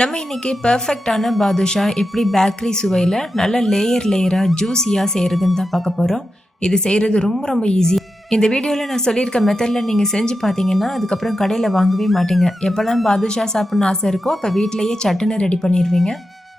நம்ம இன்னைக்கு பர்ஃபெக்டான பாதுஷா எப்படி பேக்கரி சுவையில் நல்ல லேயர் லேயராக ஜூஸியாக செய்கிறதுன்னு தான் பார்க்க போகிறோம் இது செய்கிறது ரொம்ப ரொம்ப ஈஸி இந்த வீடியோவில் நான் சொல்லியிருக்க மெத்தடில் நீங்கள் செஞ்சு பார்த்தீங்கன்னா அதுக்கப்புறம் கடையில் வாங்கவே மாட்டீங்க. எப்போல்லாம் பாதுஷா சாப்பிட்ணுன்னு ஆசை இருக்கோ அப்போ வீட்டிலையே சட்டுன்னு ரெடி பண்ணிடுவீங்க.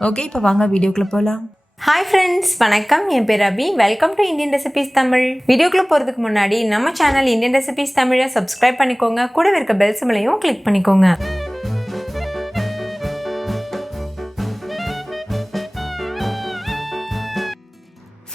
ஓகே இப்போ வாங்க வீடியோக்குள்ளே போகலாம் ஹாய் ஃப்ரெண்ட்ஸ் வணக்கம். என் பேர் Abhi welcome to Indian recipes Tamil வீடியோக்குள்ளே போகிறதுக்கு முன்னாடி நம்ம சேனல் இந்தியன் ரெசிபீஸ் தமிழை சப்ஸ்கிரைப் பண்ணிக்கோங்க. கூடவே இருக்க பெல் சிம்லையும் கிளிக் பண்ணிக்கோங்க.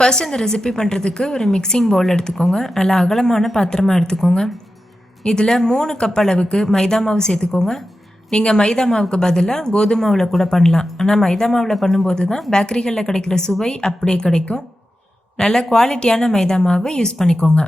ஃபர்ஸ்ட் இந்த ரெசிபி பண்ணுறதுக்கு ஒரு மிக்சிங் பவுல் எடுத்துக்கோங்க. நல்லா அகலமான பாத்திரமாக எடுத்துக்கோங்க. இதில் மூணு கப் அளவுக்கு மைதா மாவு சேர்த்துக்கோங்க. நீங்கள் மைதா மாவுக்கு பதிலாக கோதுமை மாவில் கூட பண்ணலாம். ஆனால் மைதா மாவில் பண்ணும்போது தான் பேக்கரிகளில் கிடைக்கிற சுவை அப்படியே கிடைக்கும். நல்ல குவாலிட்டியான மைதா மாவு யூஸ் பண்ணிக்கோங்க.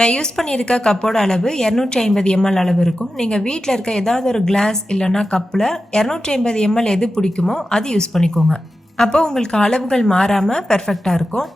நான் யூஸ் பண்ணியிருக்க கப்போட அளவு இரநூற்றி ஐம்பது எம்எல் அளவு இருக்கும். நீங்கள் வீட்டில் இருக்க ஏதாவது ஒரு கிளாஸ் இல்லைன்னா கப்பில் இரநூற்றி ஐம்பது எம்எல் எது பிடிக்குமோ அது யூஸ் பண்ணிக்கோங்க. அப்போ உங்களுக்கு அளவுகள் மாறாமல் பெர்ஃபெக்டாக இருக்கும்.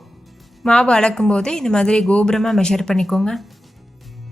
மாவு அளக்கும்போது இந்த மாதிரி கோபுரமாக மெஷர் பண்ணிக்கோங்க.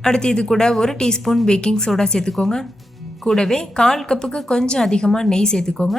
அடுத்து இது கூட ஒரு டீஸ்பூன் பேக்கிங் சோடா சேர்த்துக்கோங்க. கூடவே கால் கப்புக்கு கொஞ்சம் அதிகமாக நெய் சேர்த்துக்கோங்க.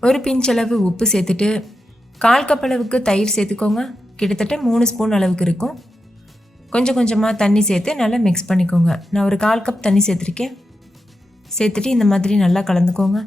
ஒரு பிஞ்சளவு உப்பு சேர்த்துட்டு கால் கப் அளவுக்கு தயிர் சேர்த்துக்கோங்க. கிட்டத்தட்ட மூணு ஸ்பூன் அளவுக்கு இருக்கும். கொஞ்சம் கொஞ்சமாக தண்ணி சேர்த்து நல்லா மிக்ஸ் பண்ணிக்கோங்க. நான் ஒரு கால் கப் தண்ணி சேர்த்துருக்கேன். சேர்த்துட்டு இந்த மாதிரி நல்லா கலந்துக்கோங்க.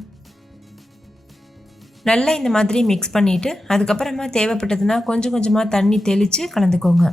நல்லா இந்த மாதிரி மிக்ஸ் பண்ணிவிட்டு அதுக்கப்புறமா தேவைப்பட்டதுன்னா கொஞ்சம் கொஞ்சமாக தண்ணி தெளித்து கலந்துக்கோங்க.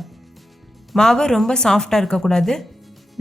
மாவு ரொம்ப சாஃப்டாக இருக்கக்கூடாது.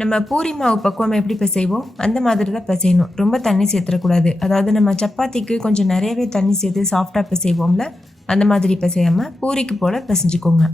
நம்ம பூரி மாவு பக்குவம் எப்படி பிசைவோம்? அந்த மாதிரி தான் பிசையணும். ரொம்ப தண்ணி சேர்த்துடக்கூடாது அதாவது நம்ம சப்பாத்திக்கு கொஞ்சம் நிறையவே தண்ணி சேர்த்து சாஃப்டாக பிசைவோம்ல அந்த மாதிரி பிசையாமல் பூரிக்கு போல் பிசைஞ்சுக்கோங்க.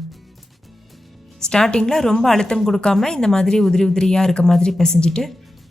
ஸ்டார்டிங்கில் ரொம்ப அழுத்தம் கொடுக்காம இந்த மாதிரி உதிரி உதிரியாக இருக்க மாதிரி பிசைஞ்சிட்டு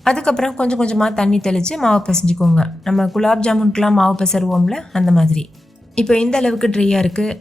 அதுக்கப்புறம் கொஞ்சம் கொஞ்சமாக தண்ணி தெளித்து மாவு பிசைஞ்சிக்கோங்க. நம்ம குலாப் ஜாமுனுக்கெலாம் மாவு பிசருவோம்ல அந்த மாதிரி. இப்போ இந்த அளவுக்கு ட்ரையாக இருக்குது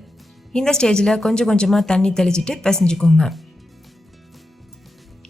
இந்த ஸ்டேஜில் கொஞ்சம் கொஞ்சமாக தண்ணி தெளிச்சிட்டு பிசைஞ்சிக்கோங்க.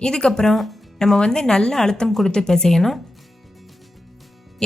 இதுக்கப்புறம் நம்ம வந்து நல்ல அழுத்தம் கொடுத்து பிசையணும்.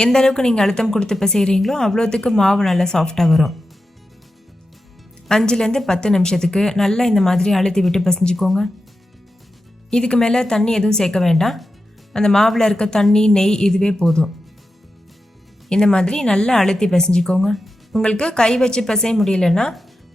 எந்த அளவுக்கு நீங்கள் அழுத்தம் கொடுத்து பிசைகிறீங்களோ அவ்வளோத்துக்கு மாவு நல்லா சாஃப்டாக வரும். அஞ்சுலேருந்து பத்து நிமிஷத்துக்கு நல்லா இந்த மாதிரி அழுத்தி விட்டு பிசைஞ்சிக்கோங்க. இதுக்கு மேலே தண்ணி எதுவும் சேர்க்க வேண்டாம். அந்த மாவில் இருக்க தண்ணி நெய் இதுவே போதும். இந்த மாதிரி நல்லா அழுத்தி பிசைஞ்சிக்கோங்க. உங்களுக்கு கை வச்சு பிசைய முடியலன்னா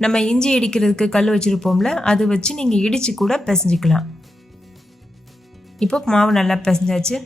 நம்ம இஞ்சி இடிக்கிறதுக்கு கல் வச்சுருப்போம்ல அது வச்சு நீங்கள் இடித்து கூட பிசைஞ்சிக்கலாம். இப்போ மாவு நல்லா பிசைஞ்சாச்சு.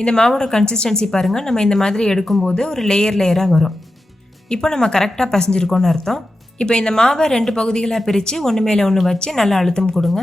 இந்த மாவோட கன்சிஸ்டன்சி பாருங்கள் நம்ம இந்த மாதிரி எடுக்கும்போது ஒரு லேயர் லேயராக வரும். இப்போ நம்ம கரெக்டாக பிசைஞ்சிருக்கோம்னு அர்த்தம். இப்போ இந்த மாவை ரெண்டு பகுதிகளாக பிரித்து ஒன்று மேலே ஒன்று வச்சு நல்லா அழுத்தம் கொடுங்க.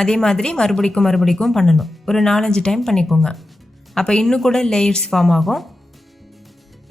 அதே மாதிரி மறுபடிக்கும் மறுபடிக்கும் பண்ணணும். ஒரு நாலஞ்சு டைம் பண்ணிக்கோங்க. அப்போ இன்னும் கூட லேயர்ஸ் ஃபார்ம் ஆகும்.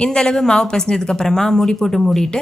இந்த அளவு மாவு பிசைஞ்சதுக்கப்புறமா மூடி போட்டு மூடிட்டு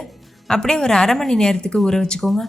அப்படியே ஒரு அரை மணி நேரத்துக்கு ஊற வச்சுக்கோங்க.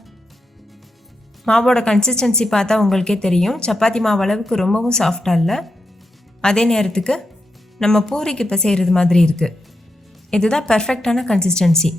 மாவோட கன்சிஸ்டன்சி பார்த்தா உங்களுக்கே தெரியும். சப்பாத்தி மாவு அளவுக்கு ரொம்பவும் சாஃப்டாக இல்லை. அதே நேரத்துக்கு நம்ம பூரிக்கு இப்போ செய்கிறது மாதிரி இருக்குது இதுதான் பர்ஃபெக்டான கன்சிஸ்டன்சி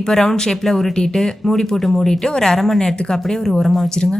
இப்போ ரவுண்ட் ஷேப்பில் உருட்டிட்டு மூடி போட்டு மூடிட்டு ஒரு அரை மணி நேரத்துக்கு அப்படியே ஒரு உரமாக வச்சுருங்க.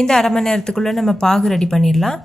இந்த அரை மணி நேரத்துக்குள்ளே நம்ம பாகு ரெடி பண்ணிடலாம்.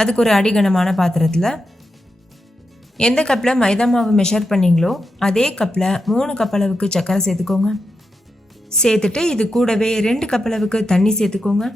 அதுக்கு ஒரு அடிகனமான பாத்திரத்தில் எந்த கப்பில் மைதா மாவு மெஷர் பண்ணீங்களோ அதே கப்பில் மூணு கப் அளவுக்கு சர்க்கரை சேர்த்துக்கோங்க. சேர்த்துட்டு இது கூடவே ரெண்டு கப் அளவுக்கு தண்ணி சேர்த்துக்கோங்க.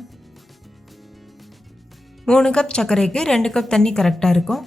மூணு கப் சர்க்கரைக்கு ரெண்டு கப் தண்ணி கரெக்டாக இருக்கும்.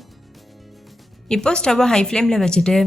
இப்போ ஸ்டவ்வை ஹை ஃப்ளேமில் வச்சுட்டு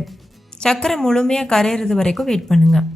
சர்க்கரை முழுமையாக கரையிறது வரைக்கும் வெயிட் பண்ணுங்கள்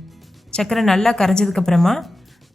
சர்க்கரை நல்லா கரைஞ்சதுக்கப்புறமா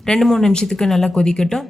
ரெண்டு மூணு நிமிஷத்துக்கு நல்லா கொதிக்கட்டும்.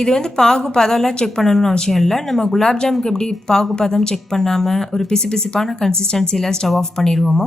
இது வந்து பாகு பதம்லாம் செக் பண்ணணும்னு அவசியம் இல்லை. நம்ம குலாப் ஜாமுக்கு எப்படி பாகு பதம் செக் பண்ணாமல் ஒரு பிசு பிசுப்பான கன்சிஸ்டன்சியில் ஸ்டவ் ஆஃப் பண்ணிடுவோமோ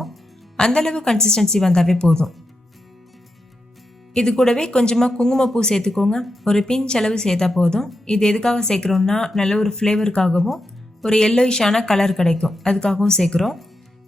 அந்தளவு கன்சிஸ்டன்சி வந்தாவே போதும். இது கூடவே கொஞ்சமாக குங்குமப்பூ சேர்த்துக்கோங்க. ஒரு பிஞ்ச் அளவு சேர்த்தா போதும். இது எதுக்காக சேர்க்குறோன்னா நல்ல ஒரு ஃப்ளேவருக்காகவும் ஒரு எல்லோயிஷான கலர் கிடைக்கும். அதுக்காகவும் சேர்க்குறோம்.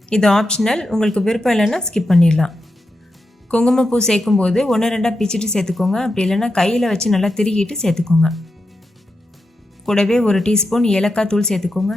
இது ஆப்ஷனல் உங்களுக்கு விருப்பம் இல்லைன்னா ஸ்கிப் பண்ணிடலாம். குங்குமப்பூ சேர்க்கும்போது ஒன்று ரெண்டாக பிச்சுட்டு சேர்த்துக்கோங்க. அப்படி இல்லைன்னா கையில் வச்சு நல்லா திருகிட்டு சேர்த்துக்கோங்க. கூடவே ஒரு டீஸ்பூன் ஏலக்காய் தூள் சேர்த்துக்கோங்க.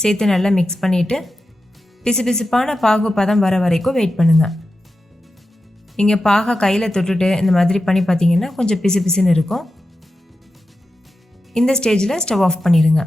சேர்த்து நல்லா மிக்ஸ் பண்ணிவிட்டு பிசு பிசுப்பான பாகு பதம் வர வரைக்கும் வெயிட் பண்ணுங்கள் நீங்கள் பாகை கையில் தொட்டுட்டு இந்த மாதிரி பண்ணி பார்த்தீங்கன்னா கொஞ்சம் பிசு பிசுன்னு இருக்கும். இந்த ஸ்டேஜில் ஸ்டவ் ஆஃப் பண்ணிடுங்க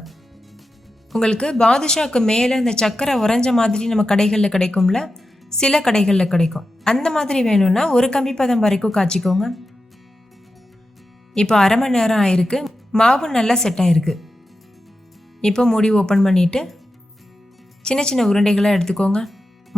உங்களுக்கு பாதுஷாக்கு மேலே இந்த சக்கரை உறைஞ்ச மாதிரி நம்ம கடைகளில் கிடைக்கும்ல சில கடைகளில் கிடைக்கும். அந்த மாதிரி வேணும்னா ஒரு கம்பி பதம் வரைக்கும் காய்ச்சிக்கோங்க. இப்போ அரை மணி நேரம் ஆயிருக்கு. மாவு நல்லா செட் ஆயிருக்கு. இப்போ மூடி ஓப்பன் பண்ணிவிட்டு சின்ன சின்ன உருண்டைகளாக எடுத்துக்கோங்க.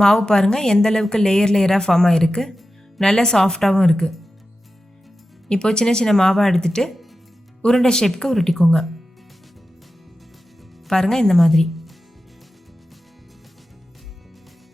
மாவு பாருங்கள் எந்த அளவுக்கு லேயர் லேயராக ஃபார்ம் ஆகிருக்கு நல்ல சாஃப்டாகவும் இருக்குது இப்போது சின்ன சின்ன மாவாக எடுத்துட்டு உருண்டை ஷேப்புக்கு உருட்டிக்கோங்க. பாருங்கள் இந்த மாதிரி.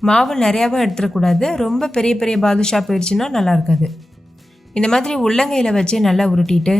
மாவு நிறையாவும் எடுத்துடக்கூடாது. ரொம்ப பெரிய பெரிய பாதுஷா போயிடுச்சுன்னா நல்லா இருக்காது. இந்த மாதிரி உள்ளங்கையில் வச்சு நல்லா உருட்டிட்டு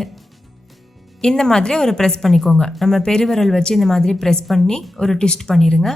இந்த மாதிரி ஒரு ப்ரெஸ் பண்ணிக்கோங்க. நம்ம பெருவிரல் வச்சு இந்த மாதிரி ப்ரெஸ் பண்ணி ஒரு டிஸ்ட் பண்ணிடுங்க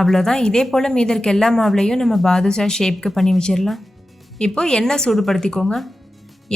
அவ்வளோதான் இதே போல் மீதற்கு இருக்க எல்லா மாவுலையும் நம்ம பாதுஷா ஷேப்க்கு பண்ணி வச்சிடலாம். இப்போது எண்ணெய் சூடுபடுத்திக்கோங்க.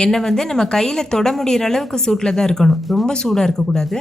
எண்ணெய் வந்து நம்ம கையில் தொட முடிகிற அளவுக்கு சூட்டில் தான் இருக்கணும். ரொம்ப சூடாக இருக்கக்கூடாது.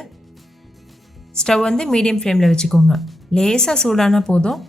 ஸ்டவ் வந்து மீடியம் ஃப்ளேமில் வச்சுக்கோங்க. லேசாக சூடானா போதும்.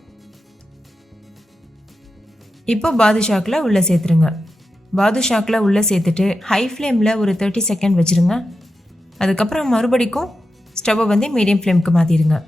இப்போ பாதுஷாக்கில் உள்ளே சேர்த்துருங்க. பாதுஷாக்கில் உள்ளே சேர்த்துட்டு ஹை ஃப்ளேமில் ஒரு தேர்ட்டி செகண்ட் வச்சுருங்க. அதுக்கப்புறம் மறுபடிக்கும் ஸ்டவ்வை வந்து மீடியம் ஃப்ளேமுக்கு மாற்றிடுங்க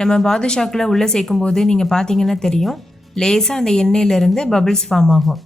நம்ம பாதுஷாக்கில் உள்ளே சேர்க்கும்போது நீங்கள் பார்த்தீங்கன்னா தெரியும் லேசாக அந்த எண்ணெயிலேருந்து பபிள்ஸ் ஃபார்ம் ஆகும்.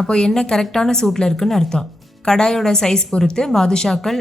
அப்போ எண்ணெய் கரெக்டான சூட்டில் இருக்குன்னு அர்த்தம். கடாயோட சைஸ் பொறுத்து பாதுஷாக்கள்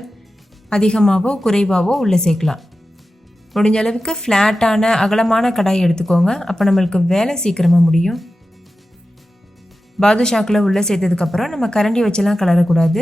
அதிகமாகவோ குறைவாகவோ உள்ளே சேர்க்கலாம். முடிஞ்ச அளவுக்கு ஃப்ளாட்டான அகலமான கடாய் எடுத்துக்கோங்க. அப்போ நம்மளுக்கு வேலை சீக்கிரமாக முடியும். பாதுஷாக்கில் உள்ளே சேர்த்ததுக்கப்புறம் நம்ம கரண்டி வச்செல்லாம் கலரக்கூடாது.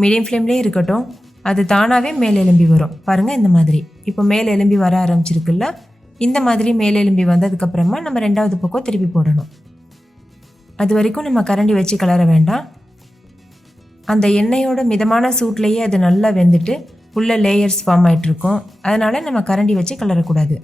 மீடியம் ஃப்ளேம்லேயே இருக்கட்டும். அது தானாகவே மேலே எலும்பி வரும். பாருங்கள் இந்த மாதிரி. இப்போ மேலே எலும்பி வர ஆரம்பிச்சிருக்குல்ல? இந்த மாதிரி மேலே எலும்பி வந்ததுக்கப்புறமா நம்ம ரெண்டாவது பக்கம் திருப்பி போடணும். அது வரைக்கும் நம்ம கரண்டி வச்சு கலர வேண்டாம். அந்த எண்ணெயோட மிதமான சூட்லேயே அது நல்லா வெந்துட்டு உள்ள லேயர்ஸ் ஃபார்ம் ஆகிட்ருக்கும் அதனால் நம்ம கரண்டி வச்சு கலரக்கூடாது.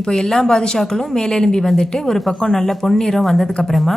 இப்போ எல்லா பாதுஷாக்களும் மேலெலும்பி வந்துட்டு ஒரு பக்கம் நல்ல பொன்னிறம் வந்ததுக்கப்புறமா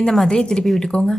இந்த மாதிரி திருப்பி விட்டுக்கோங்க.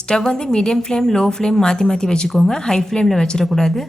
ஸ்டவ் வந்து மீடியம் ஃப்ளேம் லோ ஃப்ளேம் மாற்றி மாற்றி வச்சுக்கோங்க. ஹை ஃப்ளேமில் வச்சிடக்கூடாது.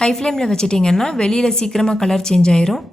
ஹை ஃப்ளேமில் வச்சிட்டிங்கன்னா வெளியில் சீக்கிரமாக கலர் சேஞ்ச் ஆயிரும்.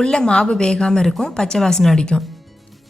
உள்ள மாவு வேகாமல் இருக்கும். பச்சை வாசனை அடிக்கும்.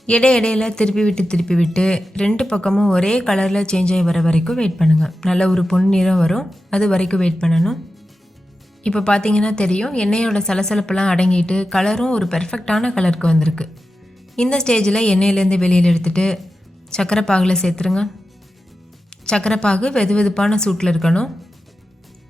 இடை இடையில திருப்பி விட்டு திருப்பி விட்டு ரெண்டு பக்கமும் ஒரே கலரில் சேஞ்ச் ஆகி வர வரைக்கும் வெயிட் பண்ணுங்கள் நல்ல ஒரு பொன்னிறம் வரும். அது வரைக்கும் வெயிட் பண்ணணும். இப்போ பார்த்தீங்கன்னா தெரியும் எண்ணெயோட சலசலப்பெல்லாம் அடங்கிட்டு கலரும் ஒரு பெர்ஃபெக்டான கலருக்கு வந்திருக்கு. இந்த ஸ்டேஜில் எண்ணெயிலேருந்து வெளியில் எடுத்துட்டு சக்கரை பாகில் சேர்த்துருங்க. சக்கரைப்பாகு பாகு வெது வெதுப்பான சூட்டில் இருக்கணும்.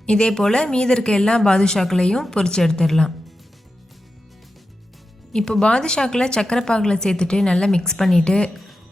இதே போல் மீதி இருக்க எல்லா பாதுஷாக்களையும் பொறிச்சு எடுத்துடலாம். இப்போ பாதுஷாக்கில் சக்கரைப்பாகில் பாகில் சேர்த்துட்டு நல்லா மிக்ஸ் பண்ணிவிட்டு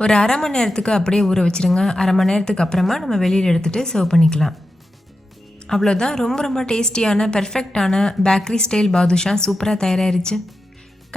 ஒரு அரை மணி நேரத்துக்கு அப்படியே ஊற வச்சுருங்க. அரை மணி நேரத்துக்கு அப்புறமா நம்ம வெளியில் எடுத்துகிட்டு சர்வ் பண்ணிக்கலாம். அவ்வளோதான் ரொம்ப ரொம்ப டேஸ்டியான பெர்ஃபெக்டான பேக்கரி ஸ்டைல் பாதுஷா சூப்பராக தயாராகிருச்சு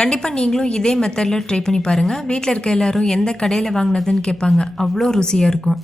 கண்டிப்பாக நீங்களும் இதே மெத்தடில் ட்ரை பண்ணி பாருங்கள் வீட்டில் இருக்க எல்லோரும் எந்த கடையில் வாங்கினதுன்னு கேட்பாங்க. அவ்வளோ ருசியாக இருக்கும்.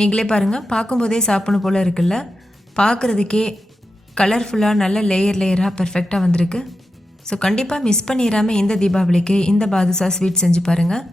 நீங்களே பாருங்கள் பார்க்கும்போதே சாப்பிடணும் போல் இருக்குல்ல. பார்க்குறதுக்கே கலர்ஃபுல்லாக நல்ல லேயர் லேயராக பெர்ஃபெக்டாக வந்திருக்கு. ஸோ கண்டிப்பாக மிஸ் பண்ணிடாமல் இந்த தீபாவளிக்கு இந்த பாதுஷா ஸ்வீட் செஞ்சு பாருங்கள்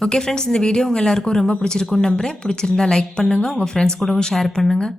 ஓகே ஃப்ரெண்ட்ஸ் இந்த வீடியோ உங்கள் எல்லாருக்கும் ரொம்ப பிடிச்சிருக்குன்னு நம்புகிறேன் பிடிச்சிருந்தா லைக் பண்ணுங்கள் உங்கள் ஃப்ரெண்ட்ஸ் கூடவும் ஷேர் பண்ணுங்கள்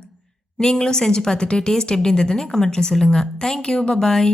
நீங்களும் செஞ்சு பார்த்துட்டு டேஸ்ட் எப்படி இருந்ததுன்னு கமெண்ட்டில் சொல்லுங்கள் தேங்க்யூ பாய்